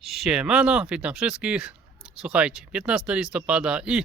Siemano, witam wszystkich. Słuchajcie, 15 listopada i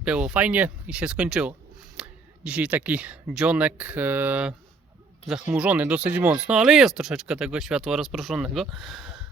było fajnie i się skończyło. Dzisiaj taki dzionek e, zachmurzony dosyć mocno, ale jest troszeczkę tego światła rozproszonego.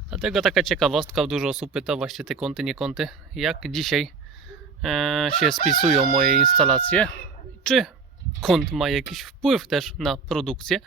Dlatego taka ciekawostka, dużo osób pyta właśnie te kąty, nie kąty, jak dzisiaj e, się spisują moje instalacje, czy kąt ma jakiś wpływ też na produkcję.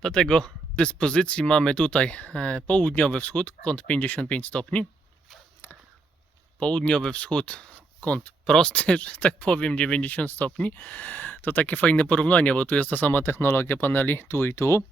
Dlatego w dyspozycji mamy tutaj e, południowy wschód, kąt 55 stopni. Południowy wschód, kąt prosty, że tak powiem, 90 stopni. To takie fajne porównanie, bo tu jest ta sama technologia paneli, tu i tu.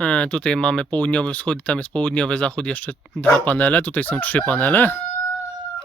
E, Tutaj mamy południowy wschód, tam jest południowy zachód, jeszcze dwa panele. Tutaj są trzy panele.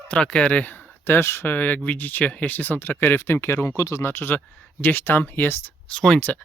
Trackery też, e, jak widzicie, jeśli są trackery w tym kierunku, to znaczy, że gdzieś tam jest słońce.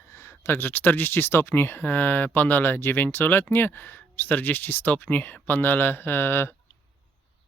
Także 40 stopni e, panele 9-letnie, 40 stopni panele e,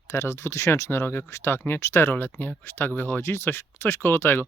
teraz 2000 rok jakoś tak, nie? 4-letnie jakoś tak wychodzi, coś, coś koło tego.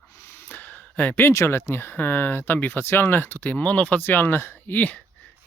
E, 5-letnie e, tam bifacjalne, tutaj monofacjalne i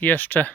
jeszcze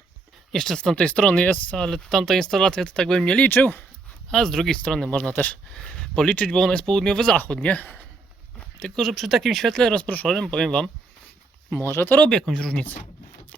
jeszcze z tamtej strony jest, ale tamta instalacja to tak bym nie liczył, a z drugiej strony można też policzyć, bo ona jest południowy zachód, nie? Tylko, że przy takim świetle rozproszonym, powiem Wam, może to robi jakąś różnicę.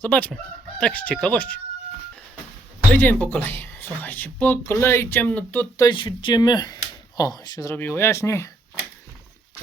Zobaczmy. Tak z ciekawości. Przejdziemy po kolei. Słuchajcie, po kolei ciemno tutaj świecimy. O, się zrobiło jaśniej.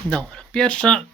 Dobra, pierwsza.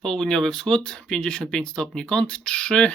Południowy wschód, 55 stopni kąt, 3,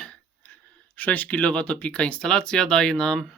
6 kW pika instalacja daje nam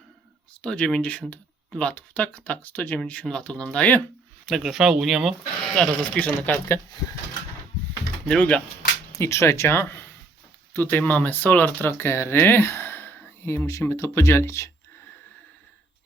190 W, tak? Tak, 190 W nam daje. Także szału nie ma. Zaraz zaspiszę na kartkę druga i trzecia. Tutaj mamy solar trackery i musimy to podzielić.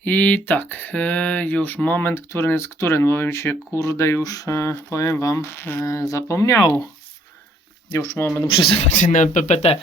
I tak, e, już moment, który jest który, bo mi się kurde już, e, powiem Wam, e, zapomniało. Już moment, muszę zobaczyć na PPT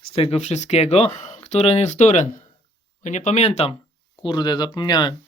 z tego wszystkiego. Któren jest któren? Bo nie pamiętam. Kurde, zapomniałem.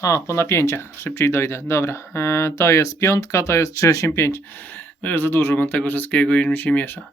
A, po napięciach. Szybciej dojdę. Dobra. To jest piątka, to jest 385. To jest za dużo mam tego wszystkiego i mi się miesza.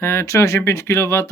E, 385 kW,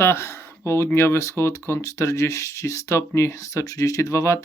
południowy wschód, kąt 40 stopni, 132 W.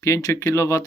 5 kW.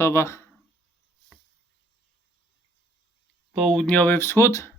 Południowy wschód.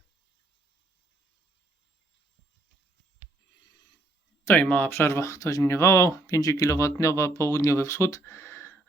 To i mała przerwa, ktoś mnie wołał. 5 kW południowy wschód,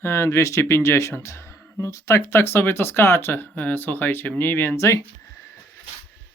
e, 250. No to tak, tak sobie to skacze, e, słuchajcie, mniej więcej.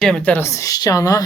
Idziemy teraz ściana,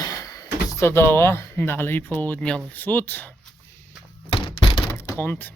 stodoła, dalej południowy wschód, kąt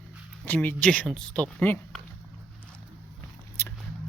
90 stopni.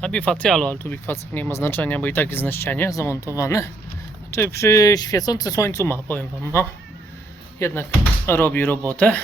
Na bifacjalu, ale tu bifacjal nie ma znaczenia, bo i tak jest na ścianie zamontowany. Znaczy przy świecącym słońcu ma, powiem wam, no. Jednak robi robotę.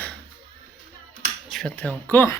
Światełko.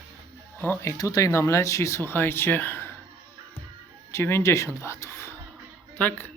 O i tutaj nam leci, słuchajcie, 90 watów. Tak?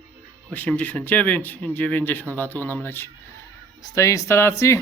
89, 90 watów nam leci z tej instalacji.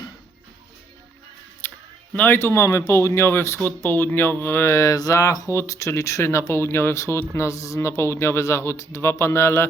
No i tu mamy południowy wschód, południowy zachód, czyli 3 na południowy wschód, na, na południowy zachód dwa panele.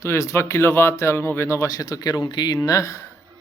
Tu jest 2 kW, ale mówię, no właśnie to kierunki inne,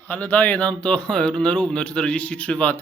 ale daje nam to na równo 43 W.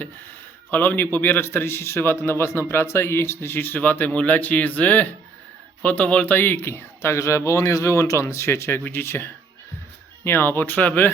Falownik pobiera 43 W na własną pracę i 43 W mu leci z fotowoltaiki. Także, bo on jest wyłączony z sieci, jak widzicie. Nie ma potrzeby,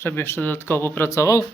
żeby jeszcze dodatkowo pracował.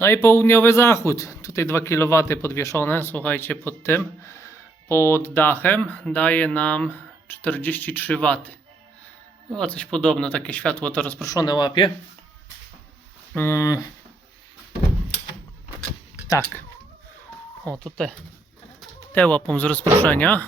No i południowy zachód. Tutaj 2 kW podwieszone, słuchajcie, pod tym, pod dachem daje nam 43 W. Chyba coś podobno, takie światło to rozproszone łapie. Mm. Tak. O, te, te łapą z rozproszenia.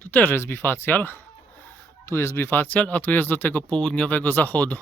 Tu też jest bifacjal. Tu jest bifacjal, a tu jest do tego południowego zachodu.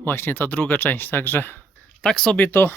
Właśnie ta druga część. Także tak sobie to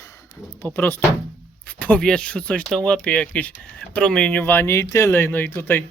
po prostu w powietrzu coś tam łapie, jakieś promieniowanie i tyle. No i tutaj,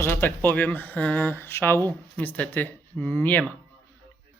że tak powiem, e, szału niestety nie ma.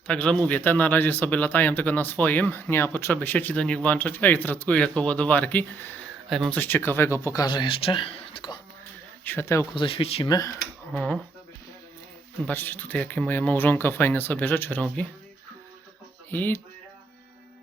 Także mówię, te na razie sobie latają tego na swoim. Nie ma potrzeby sieci do nich włączać. Ja ich traktuję jako ładowarki. Ale mam coś ciekawego, pokażę jeszcze. Tylko światełko zaświecimy. O. Zobaczcie tutaj, jakie moja małżonka fajne sobie rzeczy robi. I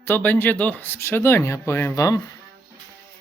to będzie do sprzedania, powiem Wam.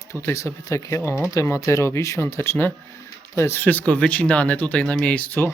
Tutaj sobie takie, o, tematy robi świąteczne. To jest wszystko wycinane tutaj na miejscu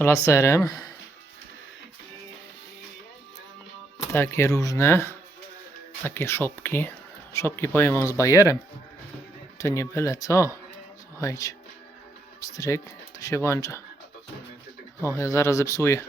laserem. Takie różne. Takie szopki. Szopki powiem wam z bajerem. To nie byle co. Słuchajcie. Stryk, to się włącza. O, ja zaraz zepsuję.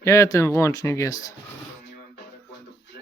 Gdzie ten włącznik jest?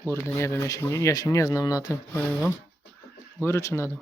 Kurde, nie wiem, ja się nie, ja się nie znam na tym, powiem wam. Góry czy na dół?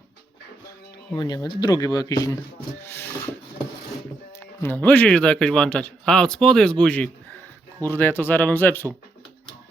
Bo nie wiem, to drugi był jakiś inny. No, musi się to jakoś włączać. A, od spodu jest guzik. Kurde, ja to zaraz bym zepsuł.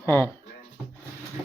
O.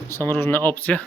Są różne opcje.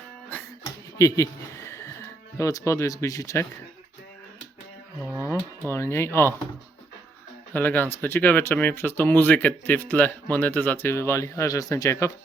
Od spodu jest guziczek. Wolniej. O. Elegancko. Ciekawe, czy mi przez tą muzykę ty w tle monetyzację wywali. Aż jestem ciekaw.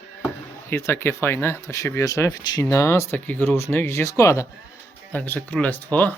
I takie fajne. To się bierze, wcina z takich różnych i się składa. Także królestwo.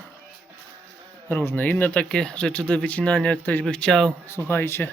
Różne inne takie rzeczy do wycinania, jak ktoś by chciał. Słuchajcie.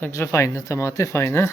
Także fajne tematy, fajne.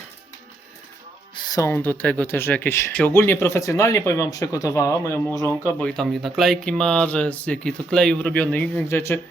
Są do tego też jakieś. Się ogólnie profesjonalnie powiem wam przygotowała moja małżonka, bo i tam i naklejki ma, że z jakich to klejów robione i innych rzeczy.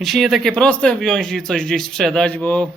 Więc nie takie proste wziąć i coś gdzieś sprzedać, bo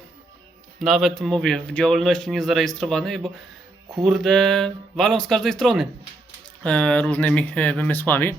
nawet mówię, w działalności nie zarejestrowanej, bo kurde, walą z każdej strony e, różnymi e, wymysłami.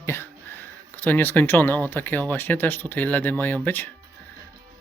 To nieskończone, o takie właśnie też tutaj LEDy mają być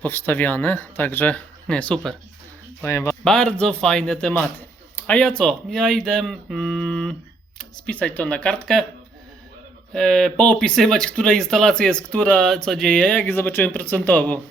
powstawiane, także nie, super. Powiem wam, bardzo fajne tematy. A ja co? Ja idę mm, spisać to na kartkę, poopisywać, która instalacja jest, która co dzieje, jak i zobaczyłem procentowo.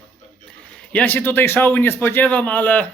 Ja się tutaj szału nie spodziewam, ale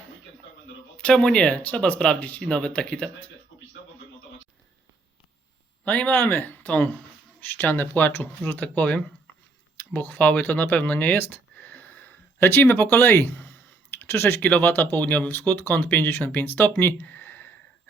czemu nie? Trzeba sprawdzić i nawet taki temat. No i mamy tą ścianę płaczu, że tak powiem, bo chwały to na pewno nie jest. Lecimy po kolei. 3,6 kW południowy wschód, kąt 55 stopni.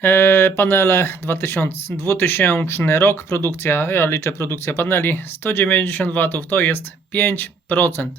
E, panele 2000, 2000 rok, produkcja, ja liczę produkcja paneli 190 W to jest 5%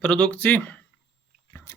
produkcji.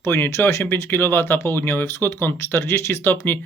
Później 385 kW południowy wschód, kąt 40 stopni.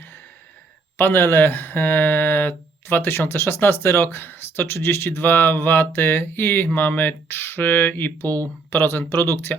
Panele e, 2016 rok 132 W i mamy 3,5% produkcja.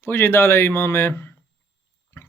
Później dalej mamy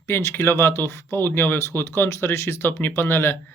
5 kW południowy wschód, kąt 40 stopni, panele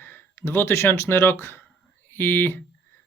2000 rok i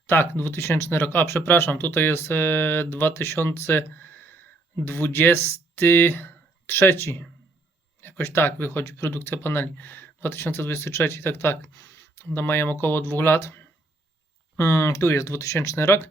tak, 2000 rok, a przepraszam, tutaj jest e, 2023, jakoś tak wychodzi produkcja paneli, 2023, tak, tak, no mają około 2 lat, mm, tu jest 2000 rok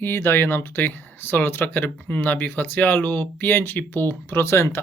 i daje nam tutaj Solar Tracker na bifacjalu 5,5%.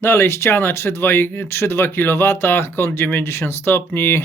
Dalej ściana 3,2 kW, kąt 90 stopni,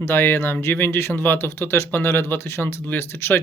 daje nam 90 W, to też panele 2023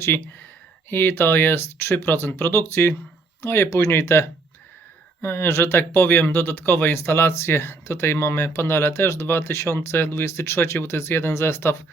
i to jest 3% produkcji. No i później te, e, że tak powiem, dodatkowe instalacje. Tutaj mamy panele też 2023, bo to jest jeden zestaw.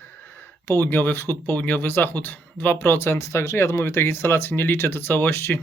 Południowy wschód, południowy zachód 2%. Także ja mówię, tych instalacji nie liczę do całości,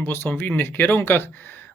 bo są w innych kierunkach.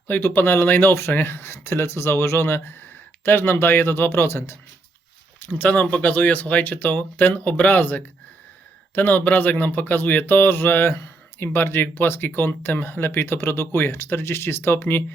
No i tu panele najnowsze, nie? tyle co założone, też nam daje to 2%. I co nam pokazuje, słuchajcie, to ten obrazek. Ten obrazek nam pokazuje to, że im bardziej płaski kąt, tym lepiej to produkuje. 40 stopni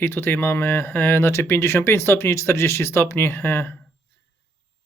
i tutaj mamy, e, znaczy 55 stopni, 40 stopni, e,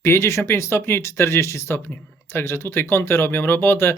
55 stopni i 40 stopni. Także tutaj kąty robią robotę,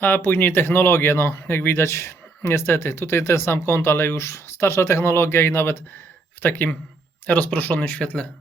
a później technologia, no jak widać Niestety, tutaj ten sam kąt, ale już starsza technologia i nawet w takim rozproszonym świetle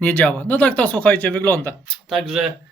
nie działa. No tak to słuchajcie, wygląda. Także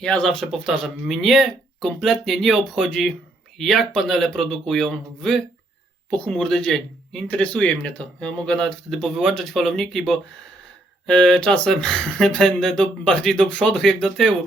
ja zawsze powtarzam, mnie kompletnie nie obchodzi, jak panele produkują w pochmurny dzień. Interesuje mnie to. Ja mogę nawet wtedy powyłączać falowniki, bo czasem będę do, bardziej do przodu jak do tyłu,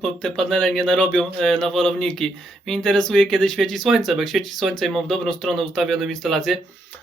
bo te panele nie narobią e, na falowniki. Mnie interesuje, kiedy świeci słońce, bo jak świeci słońce i mam w dobrą stronę ustawioną instalację,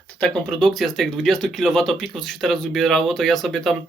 to taką produkcję z tych 20 kWp, co się teraz ubierało, to ja sobie tam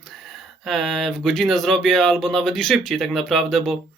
e, w godzinę zrobię, albo nawet i szybciej tak naprawdę, bo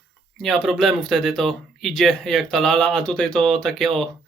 nie ma problemu wtedy, to idzie jak ta lala, a tutaj to takie o,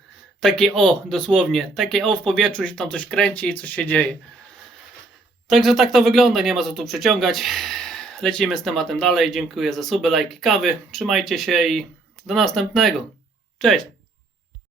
takie o, dosłownie, takie o w powietrzu się tam coś kręci i coś się dzieje. Także tak to wygląda, nie ma co tu przeciągać. Lecimy z tematem dalej. Dziękuję za suby, lajki, kawy. Trzymajcie się i Do następnego. Cześć.